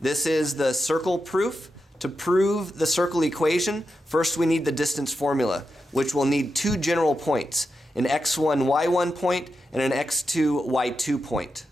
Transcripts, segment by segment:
This is the circle proof. To prove the circle equation, first we need the distance formula, which will need two general points, an x1, y1 point and an x2, y2 point.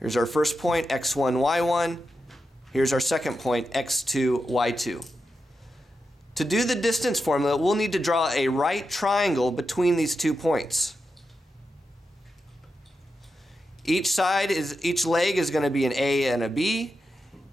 Here's our first point, x1, y1. Here's our second point, x2, y2. To do the distance formula, we'll need to draw a right triangle between these two points. Each side is each leg is going to be an A and a B,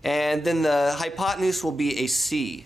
and then the hypotenuse will be a C.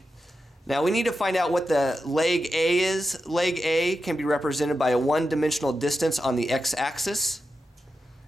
Now we need to find out what the leg A is. Leg A can be represented by a one-dimensional distance on the x-axis.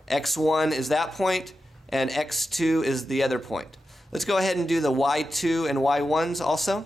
x1 is that point, and x2 is the other point. Let's go ahead and do the y2 and y1s also.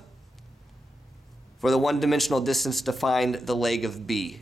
For the one-dimensional distance to find the leg of B.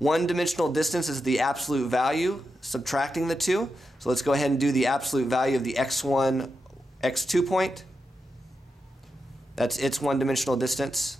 One-dimensional distance is the absolute value, subtracting the two. So let's go ahead and do the absolute value of the x1, x2 point. That's its one-dimensional distance.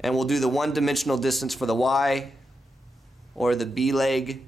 And we'll do the one-dimensional distance for the y, or the b leg.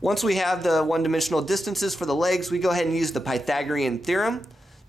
Once we have the one-dimensional distances for the legs, we go ahead and use the Pythagorean theorem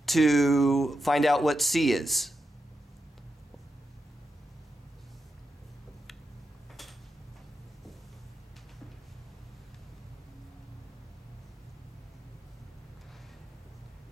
to find out what C is.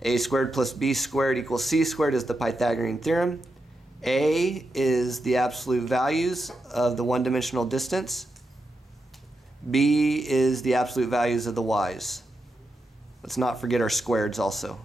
a squared plus b squared equals c squared is the Pythagorean theorem. A is the absolute values of the one-dimensional distance. B is the absolute values of the y's. Let's not forget our squareds also.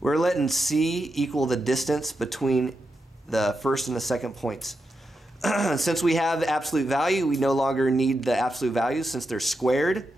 We're letting C equal the distance between the first and the second points. since we have absolute value, we no longer need the absolute values since they're squared.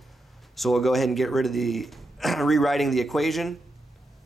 So we'll go ahead and get rid of the rewriting the equation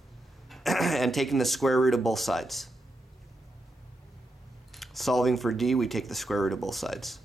and taking the square root of both sides. Solving for d, we take the square root of both sides.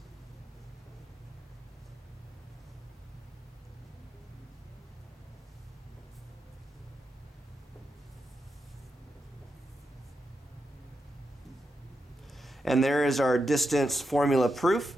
And there is our distance formula proof.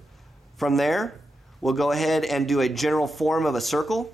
From there, we'll go ahead and do a general form of a circle.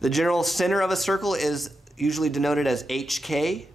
The general center of a circle is usually denoted as HK.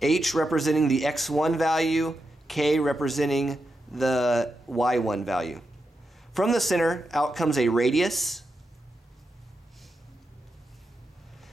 H representing the x1 value, K representing the y1 value. From the center, out comes a radius.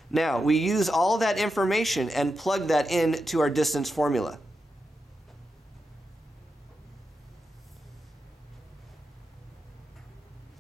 Now, we use all that information and plug that into our distance formula.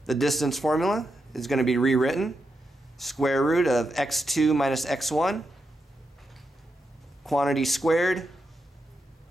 The distance formula is going to be rewritten. Square root of x2 minus x1, quantity squared,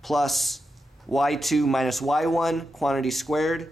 plus y2 minus y1, quantity squared,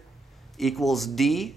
equals d.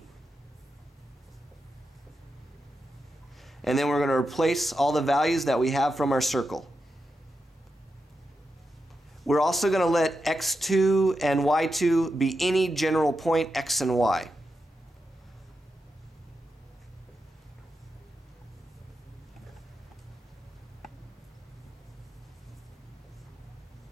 And then we're going to replace all the values that we have from our circle. We're also going to let x2 and y2 be any general point x and y.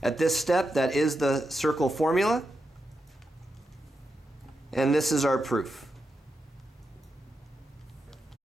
At this step, that is the circle formula. And this is our proof.